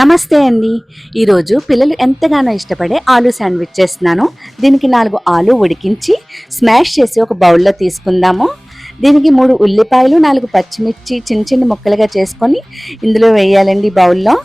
నమస్తే అండి. ఈరోజు పిల్లలు ఎంతగానో ఇష్టపడే ఆలు శాండ్విచ్ చేస్తున్నాను. దీనికి నాలుగు ఆలు ఉడికించి స్మాష్ చేసి ఒక బౌల్లో తీసుకుందాము. దీనికి మూడు ఉల్లిపాయలు నాలుగు పచ్చిమిర్చి చిన్న చిన్న ముక్కలుగా చేసుకొని ఇందులో వేయాలండి బౌల్లో.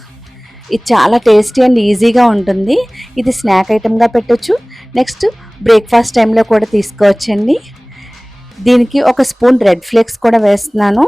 ఇది చాలా టేస్టీ అండ్ ఈజీగా ఉంటుంది. ఇది స్నాక్ ఐటెంగా పెట్టచ్చు. నెక్స్ట్ బ్రేక్ఫాస్ట్ టైంలో కూడా తీసుకోవచ్చండి. దీనికి ఒక స్పూన్ రెడ్ ఫ్లేక్స్ కూడా వేస్తున్నాను.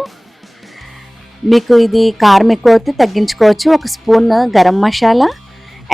మీకు ఇది కారం ఎక్కువ అయితే తగ్గించుకోవచ్చు. ఒక స్పూన్ గరం మసాలా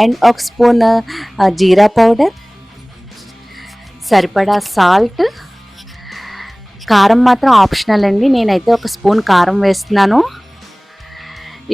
అండ్ ఒక స్పూన్ జీరా పౌడర్ సరిపడా సాల్ట్. కారం మాత్రం ఆప్షనల్ అండి. నేనైతే ఒక స్పూన్ కారం వేస్తున్నాను.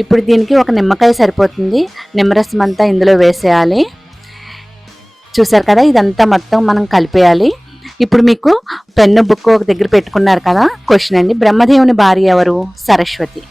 ఇప్పుడు దీనికి ఒక నిమ్మకాయ సరిపోతుంది. నిమ్మరసం అంతా ఇందులో వేసేయాలి. చూసారు కదా ఇదంతా మొత్తం మనం కలిపేయాలి. ఇప్పుడు మీకు పెన్ను బుక్ ఒక దగ్గర పెట్టుకున్నారు కదా క్వశ్చన్ అండి. బ్రహ్మదేవుని భార్య ఎవరు? సరస్వతి.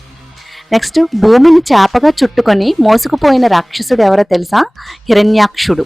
నెక్స్ట్ భూమిని చేపగా చుట్టుకొని మోసుకుపోయిన రాక్షసుడు ఎవరో తెలుసా? హిరణ్యాక్షుడు.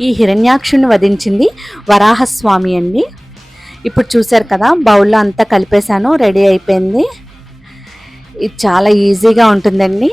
ఈ హిరణ్యాక్షుడిని వధించింది వరాహస్వామి అండి. ఇప్పుడు చూశారు కదా బౌల్లో అంతా కలిపేశాను రెడీ అయిపోయింది. ఇది చాలా ఈజీగా ఉంటుందండి.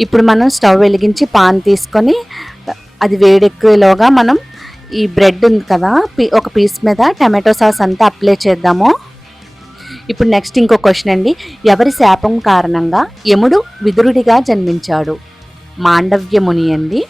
ఇప్పుడు మనం స్టవ్ వెలిగించి పాన్ తీసుకొని అది వేడెక్కేలోగా మనం ఈ బ్రెడ్ ఉంది కదా పీ- ఒక పీస్ మీద టమాటో సాస్ అంతా అప్లై చేద్దాము. ఇప్పుడు నెక్స్ట్ ఇంకో క్వశ్చన్ అండి. ఎవరి శాపం కారణంగా యముడు విదురుడిగా జన్మించాడు? మాండవ్యముని అండి.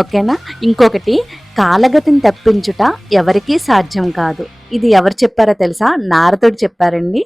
ఓకేనా? ఇంకొకటి కాలగతిని తప్పించుట ఎవరికీ సాధ్యం కాదు. ఇది ఎవరు చెప్పారో తెలుసా? నారదుడు చెప్పారండి.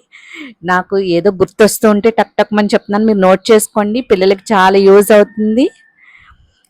నాకు ఏదో గుర్తొస్తూ ఉంటే టక్ టక్ మని చెప్తున్నాను. మీరు నోట్ చేసుకోండి. పిల్లలకి చాలా యూజ్ అవుతుంది.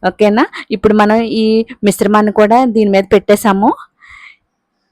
ఓకేనా? ఇప్పుడు మనం ఈ మిశ్రమాన్ని కూడా దీని మీద పెట్టేశాము.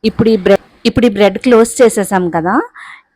ఇప్పుడు ఈ బ్రెడ్ ఇప్పుడు ఈ బ్రెడ్ క్లోజ్ చేసేసాం కదా.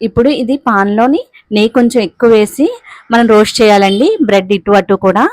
ఇప్పుడు ఇది పాన్లోని నెయ్యి కొంచెం ఎక్కువ వేసి మనం రోస్ట్ చేయాలండి. బ్రెడ్ ఇటు అటు కూడా.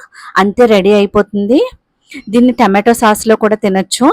అంతే రెడీ అయిపోతుంది. దీన్ని టమాటో సాస్లో కూడా తినొచ్చు.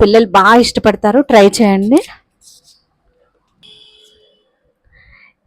పిల్లలు బాగా ఇష్టపడతారు. ట్రై చేయండి.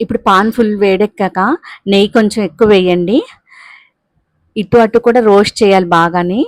ఇప్పుడు పాన్ ఫుల్ వేడెక్కాక నెయ్యి కొంచెం ఎక్కువ వేయండి. ఇటు అటు కూడా రోస్ట్ చేయాలి బాగాని.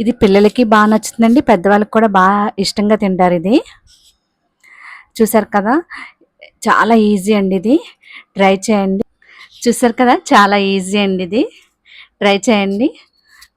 ఇది పిల్లలకి బాగా నచ్చుతుందండి పెద్దవాళ్ళకి కూడా బాగా ఇష్టంగా తింటారు ఇది. చూసారు కదా? చాలా ఈజీ అండి ఇది. ట్రై చేయండి. చూసారు కదా? చాలా ఈజీ అండి ఇది. ట్రై చేయండి.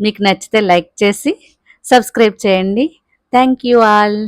మీకు నచ్చితే లైక్ చేసి సబ్స్క్రైబ్ చేయండి. Thank you all.